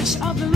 of the